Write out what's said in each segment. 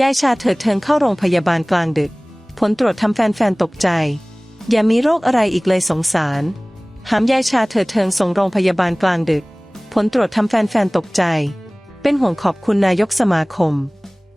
ยายชาเถิดเทิงเข้าโรงพยาบาลกลางดึก ผลตรวจทำแฟนๆตกใจ อย่ามีโรคอะไรอีกเลยสงสาร หามยายชาเถิดเทิงส่งโรงพยาบาลกลางดึก ผลตรวจทำแฟนๆตกใจ เป็นห่วงขอบคุณนายกสมาคม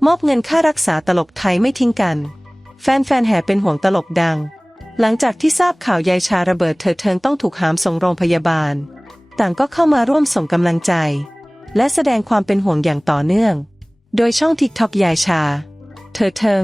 มอบเงินค่ารักษาตลกไทยไม่ทิ้งกัน แฟนๆแห่เป็นห่วงตลกดัง หลังจากที่ทราบข่าวยายชาระเบิดเถิดเทิงต้องถูกหามส่งโรงพยาบาล ต่างก็เข้ามาร่วมส่งกำลังใจ และแสดงความเป็นห่วงอย่างต่อเนื่อง โดยช่องทิกทอกยายชาเถิดเทิง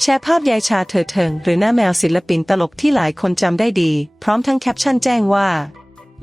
แชร์ภาพยายชาเถิดเทิง หรือหน้าแมวศิลปินตลกที่หลายคนจำได้ดี พร้อมทั้งแคปชั่นแจ้งว่า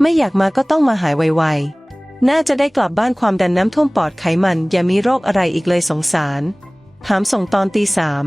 ไม่อยากมาก็ต้องมาหายไวๆ น่าจะได้กลับบ้านความดันน้ำท่วมปอดไขมันอย่ามีโรคอะไรอีกเลยสงสารหามส่งตอนตีสาม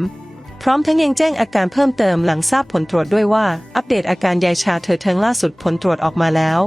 พร้อมทั้งยังแจ้งอาการเพิ่มเติมหลังทราบผลตรวจด้วยว่า อัปเดตอาการยายชาเถิดเทิงล่าสุดผลตรวจออกมาแล้ว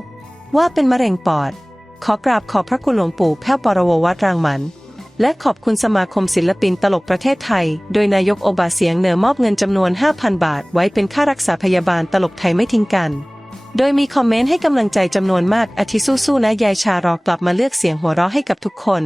ว่าเป็นมะเร็งปอด ขอกราบขอบพระคุณหลวงปู่แพ้วปรววัดรางหมัน และขอบคุณสมาคมศิลปินตลกประเทศไทย โดยนายกโอบาเสียงเหนือมอบเงินจำนวน 5,000 บาท ไว้เป็นค่ารักษาพยาบาลตลกไทยไม่ทิ้งกัน โดยมีคอมเมนต์ให้กำลังใจจำนวนมากอาทิสู้ๆนะยายชารอกลับมาเลือกเสียงหัวเราะให้กับทุกคน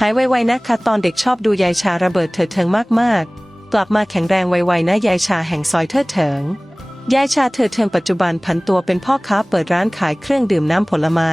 หายไวๆนะคะตอนเด็กชอบดูยายชาระเบิดเถิดเทิงมากๆ กลับมาแข็งแรงไวๆนะยายชาแห่งซอยเทิดเถิงยายชาเถิดเทิงปัจจุบันผันตัวเป็นพ่อค้าเปิดร้านขายเครื่องดื่มน้ำผลไม้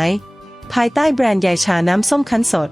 ภายใต้แบรนด์ยายชาน้ำส้มคั้นสด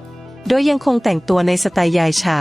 โดยยังคงแต่งตัวในสไตล์ยายชา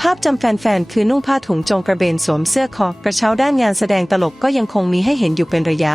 ภาพจำแฟนๆ คือนุ่งผ้าถุงจงกระเบนสวมเสื้อคอกระเช้าด้านงานแสดงตลกก็ยังคงมีให้เห็นอยู่เป็นระยะ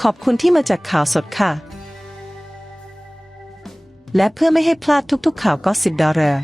ขอบคุณที่มาจากข่าวสดค่ะ และเพื่อไม่ให้พลาดทุกๆ ข่าวก็สิบดอลร์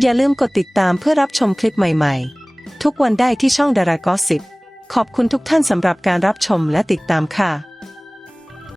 อย่าลืมกดติดตามเพื่อรับชมคลิปใหม่ๆ ทุกวันได้ที่ช่องดารากอสิบขอบคุณทุกท่านสำหรับการรับชมและติดตามค่ะ